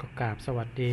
ก็กราบสวัสดี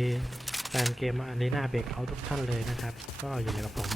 แฟนเกมอารีนาเบรกเอาทุกท่านเลยนะครับ ก็อยู่ในกับผม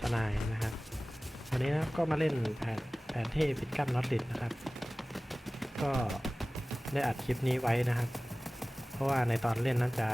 ทนายนะครับ วันนี้นะก็มาเล่นแผนแผนที่ปิดกั้นน็อตลิดนะครับ ก็ได้อัดคลิปนี้ไว้นะครับ เพราะว่าในตอนเล่นนั้นจะ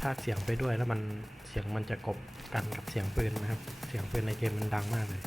พากเสียงไปด้วยแล้วมันเสียงมันจะกบกันกับเสียงปืนนะครับ เสียงปืนในเกมมันดังมากเลย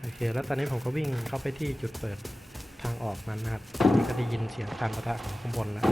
โอเค แล้วตอนนี้ผมก็วิ่งเข้าไปที่จุดเปิดทางออกนั้นนะครับนี่ก็ได้ยินเสียงการประทะของข้างบนแล้ว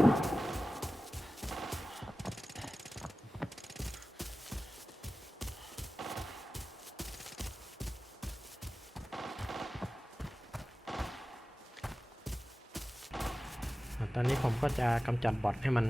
ตอนนี้ผมก็จะกำจัดบอทให้มัน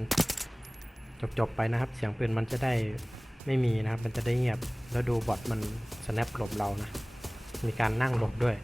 จบๆไปนะครับ เสียงปืนมันจะได้ไม่มีนะครับ มันจะได้เงียบ แล้วดูบอทมัน snap หลบเรานะ มีการนั่งหลบด้วย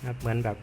นะครับเหมือนแบบ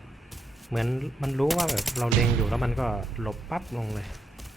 เหมือนมันรู้ว่าแบบเราเล็งอยู่แล้วมันก็หลบปั๊บลงเลย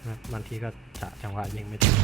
นะครับบางทีก็จะจังหวะยิงไม่ถึง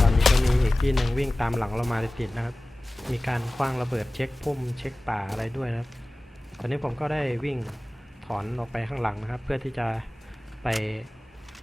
ตอนนี้ก็มีอีกที่หนึ่งวิ่งตามหลังเรามาติดๆนะครับ มีการคว้างระเบิดเช็คพุ่มเช็คป่าอะไรด้วยนะครับ ตอนนี้ผมก็ได้วิ่งถอนออกไปข้างหลังนะครับ เพื่อที่จะไป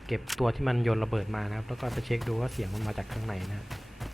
เก็บตัวที่มันโยนระเบิดมานะครับ แล้วก็ไปเช็คดูว่าเสียงมันมาจากข้างในนะครับ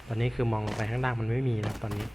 ตอนนี้คือมองลงไปข้างล่างมันไม่มีนะครับตอนนี้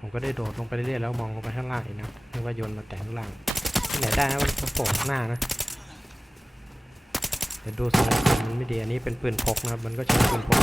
ผมก็ได้โดดลงไปเรื่อยๆแล้วมองลงไปข้างล่างอีกนะครับนึกว่าโยนมาแต่ข้างล่างที่ไหนได้นะมันโผล่ข้างหน้านะเดี๋ยวดูสถานการณ์มันไม่ดีอันนี้เป็นปืนพกนะครับ มันก็ใช้ปืนพก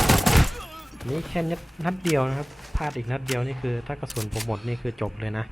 นนี้แค่นัดนัดเดียวนะครับพลาดอีกนัดเดียวนี่คือ ถ้ากระสุนผมหมดนี่คือจบเลยนะ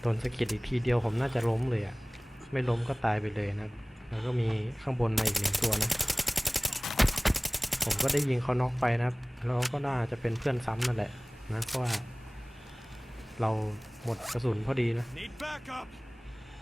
โดนสะกิดอีกทีเดียวผมน่าจะล้มเลยอะ่ะไม่ล้มก็ตายไปเลยนะครับแล้วก็มีข้างบนมาอีกหนึ่งตัวนะผมก็ได้ยิงเขาน็อกไปนะครับ แล้วก็น่าจะเป็นเพื่อนซ้ำนั่นแหละนะเพราะว่า เราหมดกระสุนพอดีนะ Need backup.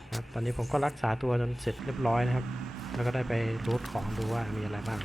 นะครับตอนนี้ผมก็รักษาตัวจนเสร็จเรียบร้อยนะครับ แล้วก็ได้ไปรูทของดูว่ามีอะไรบ้าง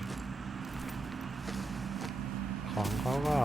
ของเขาก็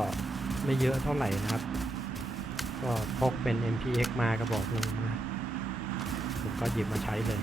ไม่เยอะเท่าไหร่นะครับ ก็พกเป็น MPX มากระบอกหนึงนะผมก็หยิบมาใช้เลย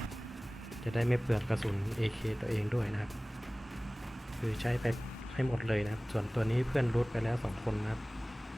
จะได้ไม่เปลืองกระสุน AK ตัวเองด้วยนะครับ คือใช้ไปให้หมดเลยนะครับ ส่วนตัวนี้เพื่อนรูทไปแล้วสองคนนะครับ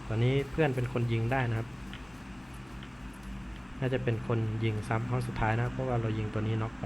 ตอนนี้เพื่อนเป็นคนยิงได้นะครับ น่าจะเป็นคนยิงซ้ำครั้งสุดท้ายนะ เพราะว่าเรายิงตัวนี้น็อกไป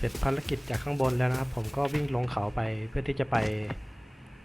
เสร็จภารกิจจากข้างบนแล้วนะครับ ผมก็วิ่งลงเขาไปเพื่อที่จะไป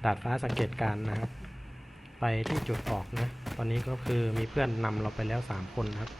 ดาดฟ้าสังเกตการณ์นะครับ ไปที่จุดออกนะ ตอนนี้ก็คือมีเพื่อนนำเราไปแล้วสามคนนะครับ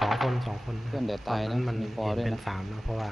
สองคนสองคนเพื่อนเดี๋ยวตายนะตอนมันมีพอเห็นด้วยเป็นนะสามนะเพราะว่า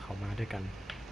เขามาด้วยกัน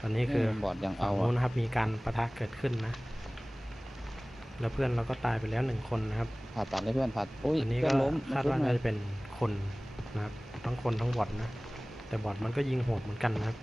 ตอนนี้คือมบอดยังฝั่เอางอะนู้นนะครับ มีการประทะเกิดขึ้นนะ แล้วเพื่อนเราก็ตายไปแล้วหนึ่งคนนะครับ ผ่าตัดให้เพื่อนผ่าอุ้ยอันนี้เพื่ก็อนล้มคาดว่าน่าจะเป็นคนนะครับทั้งคนทั้งบอทนะ แต่บอทมันก็ยิงโหดเหมือนกันนะครับ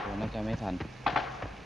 โอ้น่าจะไม่ทัน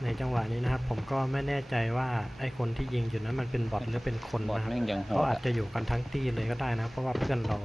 ในจังหวะนี้นะครับ ผมก็ไม่แน่ใจว่าไอ้คนที่ยิงอยู่นั้นมันเป็นบอทหรือเป็นคนบอดนะครับแม่งยังโหเขาดอาจอะจะอยู่กันทั้งตี้เลยก็ได้นะเพราะว่าเพื่อนเรา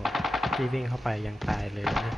ที่วิ่งเข้าไปยังตายเลยนะ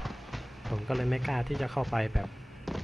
ผมก็เลยไม่กล้าที่จะเข้าไปแบบ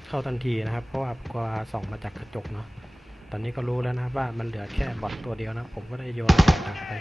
เข้าทันทีนะครับ เพราะว่ากลัวส่องมาจากกระจกเนาะตอนนี้ก็รู้แล้วนะครับว่ามันเหลือแค่บอทตัวเดียวนะ ผมก็ได้โยนระเบิดดักไป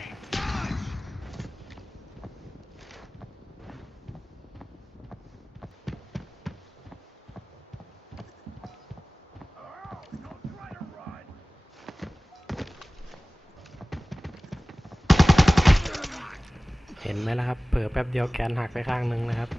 เห็นไหมล่ะครับ เผลอแป๊บเดียวแขนหักไปข้างหนึงนะครับ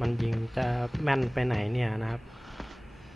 มันยิงจะแม่นไปไหนเนี่ยนะครับ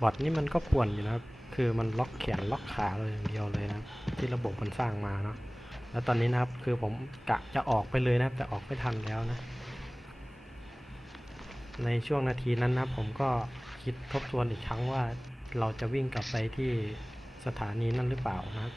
บอทนี่มันก็ป่วนอยู่นะครับ คือมันล็อกแขนล็อกขาเราอย่างเดียวเลยนะครับ ที่ระบบมันสร้างมาเนาะ แล้วตอนนี้นะครับ คือผมกะจะออกไปเลยนะครับ แต่ออกไม่ทันแล้วนะ ในช่วงนาทีนั้นนะผมก็คิดทบทวนอีกครั้งว่าเราจะวิ่งกลับไปที่สถานีนั่นหรือเปล่านะครับ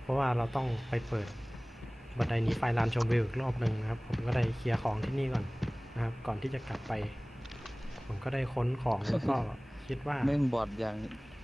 เพราะว่าเราต้องไปเปิด บันไดหนีไฟลานชมวิวอีกรอบหนึ่งนะครับ ผมก็ได้เคลียร์ของที่นี่ก่อนนะครับ ก่อนที่จะกลับไป ผมก็ได้ค้นของแล้วก็คิดว่าแม่งบอดอย่าง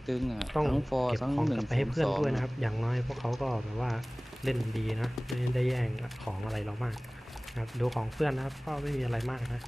ตึงอะต้องทั้งฟอร์เก็บทั้งของหกนึ่ลังบไปให้เพื่อนสงด้วยนะครับ อย่างน้อยพวกเขาก็แบบว่าเล่นดีนะไม่ได้แย่งของอะไรเรามากนะครับดูของเพื่อนนะครับก็ไม่มีอะไรมากนะ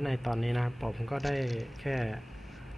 และในตอนนี้นะครับผมก็ได้แค่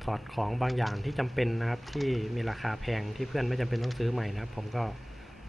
ถอดของบางอย่างที่จำเป็นนะครับ ที่มีราคาแพงที่เพื่อนไม่จำเป็นต้องซื้อใหม่นะครับ ผมก็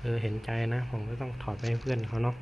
เออเห็นใจนะ ผมก็ต้องถอดไปให้เพื่อนเขาเนาะ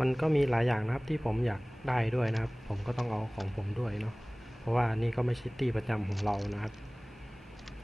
มันก็มีหลายอย่างนะครับที่ผมอยากได้ด้วยนะครับ ผมก็ต้องเอาของผมด้วยเนาะเพราะว่านี่ก็ไม่ใช่ตีประจำของเรานะครับ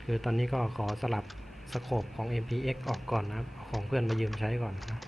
คือตอนนี้ก็ขอสลับสโคปของ MPX ออกก่อนนะครับของเพื่อนมายืมใช้ก่อนนะ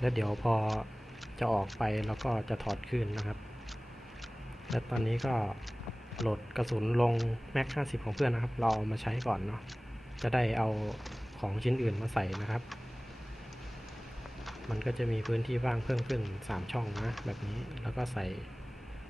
แล้วเดี๋ยวพอ จะออกไปเราก็จะถอดคืนนะครับ และตอนนี้ก็โหลดกระสุนลงแม็ก 50 ของเพื่อนนะครับ เราเอามาใช้ก่อนเนาะ จะได้เอาของชิ้นอื่นมาใส่นะครับ มันก็จะมีพื้นที่ว่างเพิ่มขึ้น 3 ช่องนะ แบบนี้ แล้วก็ใส่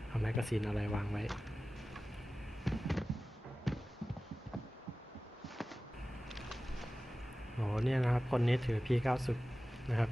เอาแมกกาซีนอะไรวางไว้โอ้เนี่ยนะครับ คนนี้ถือ P90 นะครับ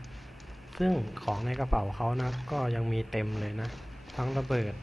ซึ่งของในกระเป๋าเขานะ ก็ยังมีเต็มเลยนะ ทั้งระเบิด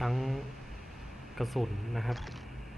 ทั้งกระสุนนะครับ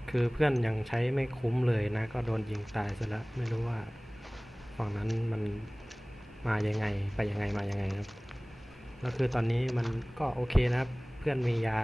คือเพื่อนยังใช้ไม่คุ้มเลยนะ ก็โดนยิงตายซะแล้ว ไม่รู้ว่าฝั่งนั้นมันมายังไง ไปยังไงมายังไงนะครับ แล้วคือตอนนี้มันก็โอเคนะครับ เพื่อนมียา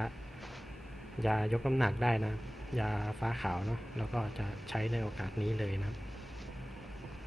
ยายกน้ำหนักได้นะ ยาฟ้าขาวเนาะ แล้วก็จะใช้ในโอกาสนี้เลยนะ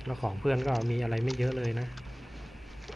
แล้วของเพื่อนก็มีอะไรไม่เยอะเลยนะ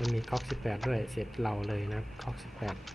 มันมีคอก18 ด้วยเสร็จเราเลยนะครับคอก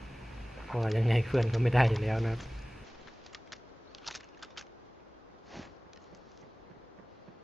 18เพราะว่ายังไงเพื่อนก็ไม่ได้อยู่แล้วนะครับ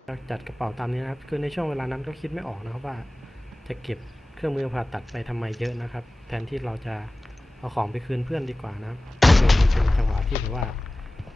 ก็จัดกระเป๋าตามนี้นะครับ คือในช่วงเวลานั้นก็คิดไม่ออกนะครับว่า จะเก็บเครื่องมือผ่าตัดไปทำไมเยอะนะครับ แทนที่เราจะเอาของไปคืนเพื่อนดีกว่านะครับมันเป็นจังหวะที่แบบว่า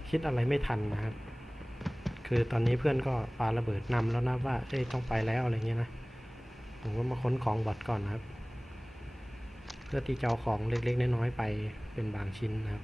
คิดอะไรไม่ทันนะครับ คือตอนนี้เพื่อนก็ปาระเบิดนำแล้วนะว่าเอ้ยต้องไปแล้วอะไรเงี้ยนะ ผมก็มาค้นของบอทก่อนนะครับ เพื่อที่จะเอาของเล็กๆ น้อยๆไปเป็นบางชิ้นนะครับ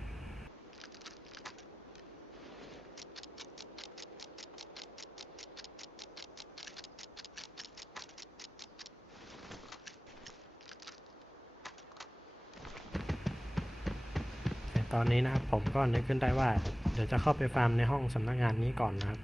ตอนนี้นะครับผมก็นึกขึ้นได้ว่า เดี๋ยวจะเข้าไปฟาร์มในห้องสำนักงานนี้ก่อนนะครับ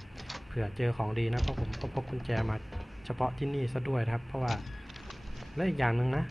เผื่อเจอของดีนะเพราะผมก็พกกุญแจมา ฉพาะที่นี่ซะด้วยครับ เพราะว่าและอีกอย่างหนึ่งนะ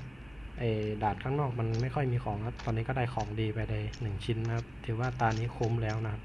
ไอ้ดาดข้างนอกมันไม่ค่อยมีของครับ ตอนนี้ก็ได้ของดีไปได้หนึ่งชิ้นนะครับ ถือว่าตานี้คุ้มแล้วนะครับ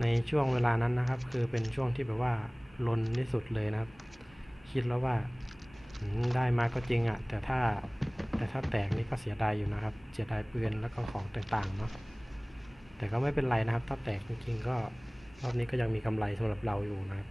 ในช่วงเวลานั้นนะครับ คือเป็นช่วงที่แบบว่าลนที่สุดเลยนะครับ คิดแล้วว่าได้มาก็จริงอะ่ะ แต่ถ้าแต่ถ้าแตกนี่ก็เสียดายอยู่นะครับ เสียดายปืนแล้วก็ของต่างๆเนาะแต่ก็ไม่เป็นไรนะครับ ถ้าแตกจริงๆก็ รอบนี้ก็ยังมีกำไรสำหรับเราอยู่นะครับ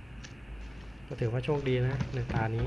ก็ถือว่าโชคดีนะในตานี้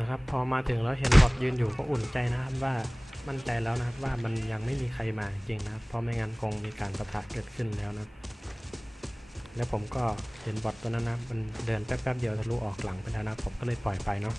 นะครับ พอมาถึงแล้วเห็นบอทยืนอยู่ก็อุ่นใจนะครับว่ามั่นใจแล้วนะครับว่ามันยังไม่มีใครมาจริงนะครับ เพราะไม่งั้นคงมีการประทะเกิดขึ้นแล้วนะแล้วผมก็เห็นบอทตัวนั้นนะมันเดินแป๊บๆเดียวทะลุออกหลังไปแล้วนะผมก็เลยปล่อยไปเนาะ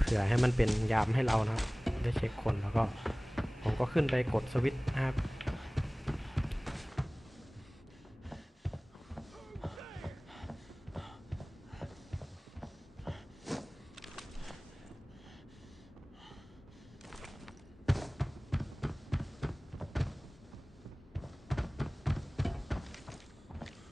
เผื่อให้มันเป็นยามให้เรานะได้เช็คคนแล้วก็ ผมก็ขึ้นไปกดสวิตช์นะครับ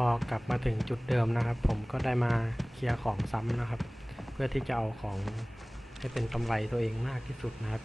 พอกลับมาถึงจุดเดิมนะครับ ผมก็ได้มาเคลียร์ของซ้ำนะครับ เพื่อที่จะเอาของให้เป็นกำไรตัวเองมากที่สุดนะครับ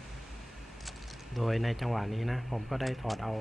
โดยในจังหวะนี้นะ ผมก็ได้ถอดเอา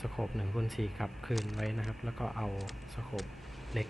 สโคปหนึ่งคูณสี่กลับคืนไว้นะครับ แล้วก็เอาสโคปเล็ก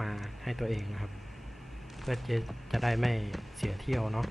มาให้ตัวเองนะครับ เพื่อจะจะได้ไม่เสียเที่ยวเนาะ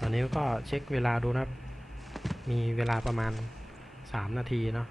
ตอนนี้ก็เช็คเวลาดูนะครับ มีเวลาประมาณสามนาทีเนาะ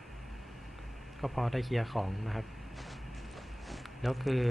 ก็พอได้เคลียร์ของนะครับ แล้วคือ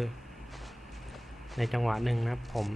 ในจังหวะหนึ่งนะครับ ผม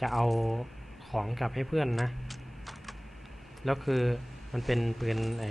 จะเอาของกลับให้เพื่อนนะ แล้วคือมันเป็นปืนไอ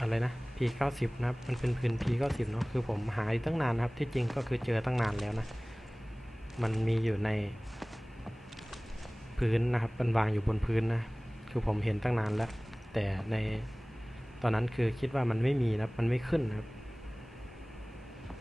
อะไรนะ P90 นะครับ มันเป็นปืน P90 เนาะคือผมหายตั้งนานนะครับ ที่จริงก็คือเจอตั้งนานแล้วนะ มันมีอยู่ในพื้นนะครับ มันวางอยู่บนพื้นนะ คือผมเห็นตั้งนานแล้ว แต่ใน ตอนนั้นคือคิดว่ามันไม่มีนะครับมันไม่ขึ้นนะครับ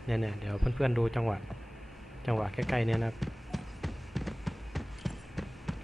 เนี่ยเนี่ยเดี๋ยวเพื่อนๆดูจังหวะ จังหวะใกล้ๆเนี่ยนะครับ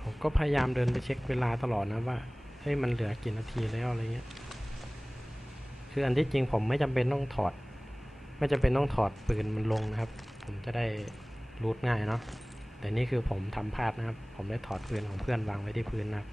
ผมก็พยายามเดินไปเช็คเวลาตลอดนะว่าเฮ้ยมันเหลือกี่นาทีแล้วอะไรเงี้ย คืออันที่จริงผมไม่จำเป็นต้องถอด ไม่จำเป็นต้องถอดปืนมันลงนะครับ ผมจะได้รูดง่ายเนาะแต่นี่คือผมทำพลาดนะครับ ผมได้ถอดปืนของเพื่อนวางไว้ที่พื้นนะครับ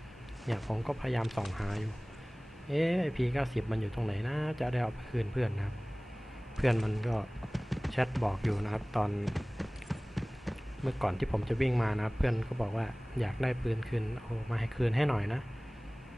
เนี่ยผมก็พยายามส่องหาอยู่ เอ๊ะพีเก้าสิบมันอยู่ตรงไหนนะ จะได้เอาไปคืนเพื่อนนะครับ เพื่อนมันก็แชทบอกอยู่นะครับ ตอน เมื่อก่อนที่ผมจะวิ่งมานะครับ เพื่อนก็บอกว่าอยากได้ปืนคืนเอามาให้คืนให้หน่อยนะ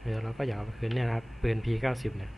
เออเราก็อยากเอาไปคืนเนี่ยนะครับ ปืน P90 เนี่ย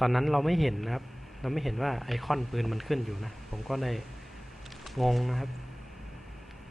ตอนนั้นเราไม่เห็นนะครับ เราไม่เห็นว่าไอคอนปืนมันขึ้นอยู่นะ ผมก็เลยงงนะครับ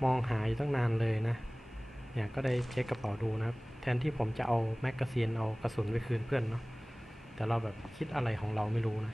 มองหาอยู่ตั้งนานเลยนะ เนี่ยก็ได้เช็คกระเป๋าดูนะครับ แทนที่ผมจะเอาแมกกาซีนเอากระสุนไปคืนเพื่อนเนาะแต่เราแบบคิดอะไรของเราไม่รู้นะ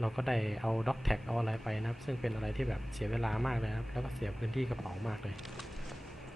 เราก็ได้เอาด็อกแท็กเอาอะไรไปนะครับ ซึ่งเป็นอะไรที่แบบเสียเวลามากเลยนะครับ แล้วก็เสียพื้นที่กระเป๋ามากเลย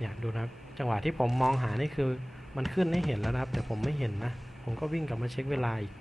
อยากดูนะครับ จังหวะที่ผมมองหานี่คือ มันขึ้นให้เห็นแล้วนะครับ แต่ผมไม่เห็นนะ ผมก็วิ่งกลับมาเช็คเวลาอีก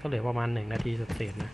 ก็เหลือประมาณหนึ่งนาทีเศษนะ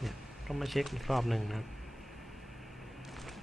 เนี่ยก็มาเช็คอีกรอบหนึ่งนะครับ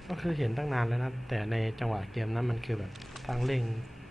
ก็คือเห็นตั้งนานแล้วนะ แต่ในจังหวะเกมนั้นมันคือแบบทั้งเร่ง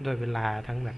ด้วยเวลาทั้งแบบ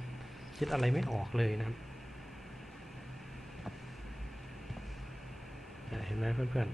คิดอะไรไม่ออกเลยนะครับเห็นไหมเพื่อน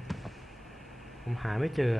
ๆ ผมหาไม่เจอ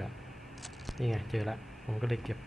นี่ไงเจอละ ผมก็เลยเก็บ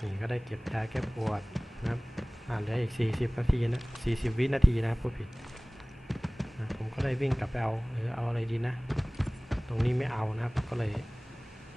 นี่ก็ได้เก็บยาแก้ปวดนะครับ อ่านเหลืออีก 40 นาทีนะ 40 วินาทีนะครับผู้ผิดนะผมก็เลยวิ่งกลับไปเอาเออเอาอะไรดีนะ ตรงนี้ไม่เอานะครับ ก็เลย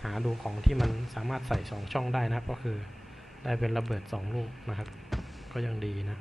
หาดูของที่มันสามารถใส่ 2 ช่องได้นะครับ ก็คือได้เป็นระเบิด 2 ลูกนะครับ ก็ยังดีนะ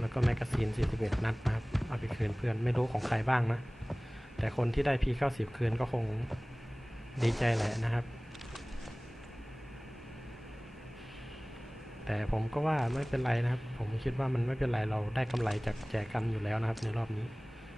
แล้วก็แมกกาซีน 41 นัดนะครับ เอาไปคืนเพื่อนไม่รู้ของใครบ้างนะ แต่คนที่ได้ P90 คืนก็คงดีใจแหละนะครับ แต่ผมก็ว่าไม่เป็นไรนะครับ ผมคิดว่ามันไม่เป็นไรเราได้กำไรจากแจกกันอยู่แล้วนะครับ ในรอบนี้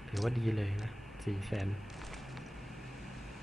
ถือว่าดีเลยนะสี่แสน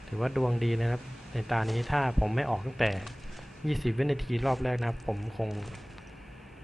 ถือว่าดวงดีนะครับ ในตานี้ถ้าผมไม่ออกตั้งแต่ยี่สิบวินาทีรอบแรกนะครับ ผมคง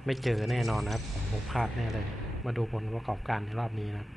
ไม่เจอแน่นอนนะครับผมพลาดแน่เลย มาดูผลประกอบการในรอบนี้นะครับ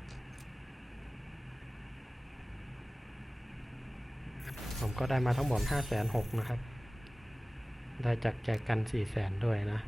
ผมก็ได้มาทั้งหมดห้าแสนหกนะครับ ได้จากแจกกันสี่แสนด้วยนะ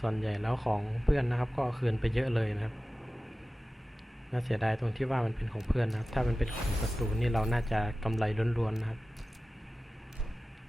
ส่วนใหญ่แล้วของเพื่อนนะครับ ก็คืนไปเยอะเลยนะครับ น่าเสียดายตรงที่ว่ามันเป็นของเพื่อนนะครับ ถ้ามันเป็นของศัตรูนี่เราน่าจะกำไรล้วนๆนะครับ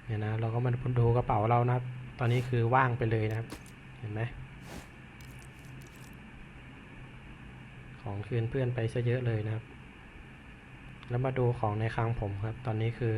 เนี่ยนะเราก็มาดูกระเป๋าเรานะครับ ตอนนี้คือว่างไปเลยนะครับ เห็นไหมของคืนเพื่อนไปซะเยอะเลยนะครับ แล้วมาดูของในคลังผมครับ ตอนนี้คือ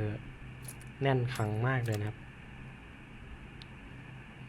แน่นคลังมากเลยนะครับ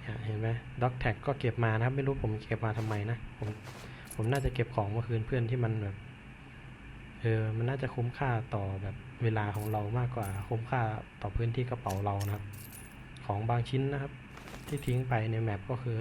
เนี่ยเห็นไหมด็อกแท็กก็เก็บมานะครับ ไม่รู้ผมเก็บมาทำไมนะ ผม ผมน่าจะเก็บของเมาคืนเพื่อนที่มันแบบเออมันน่าจะคุ้มค่าต่อแบบเวลาของเรามากกว่า คุ้มค่าต่อพื้นที่กระเป๋าเรานะครับ ของบางชิ้นนะครับ ที่ทิ้งไปในแมปก็คือ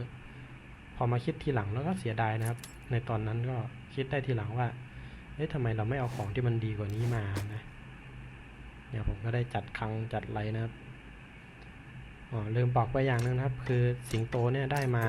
พอมาคิดทีหลังแล้วก็เสียดายนะครับ ในตอนนั้นก็คิดได้ทีหลังว่าเอ๊ะทำไมเราไม่เอาของที่มันดีกว่านี้มานะเนี่ยผมก็ได้จัดคลังจัดไรนะครับอ๋อลืมบอกไปอย่างหนึงนะครับ คือสิงโตเนี่ยได้มา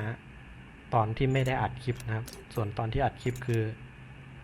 ตอนที่ไม่ได้อัดคลิปนะครับ ส่วนตอนที่อัดคลิปคือ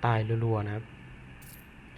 ตายรัวๆนะครับ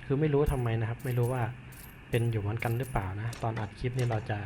คือไม่รู้ทำไมนะครับ ไม่รู้ว่าเป็นอยู่เหมือนกันหรือเปล่านะ ตอนอัดคลิปนี่เราจะ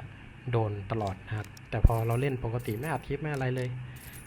โดนตลอดนะครับ แต่พอเราเล่นปกติไม่อัดคลิปไม่อะไรเลย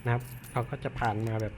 นะครับ เราก็จะผ่านมาแบบ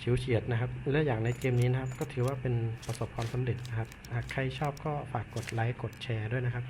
ฉิวเฉียดนะครับ และอย่างในเกมนี้นะครับ ก็ถือว่าเป็นประสบความสำเร็จนะครับ หากใครชอบก็ฝากกดไลค์กดแชร์ด้วยนะครับ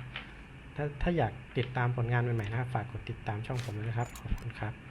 ถ้าถ้าอยากติดตามผลงานใหม่ๆนะครับ ฝากกดติดตามช่องผมด้วยนะครับ ขอบคุณครับ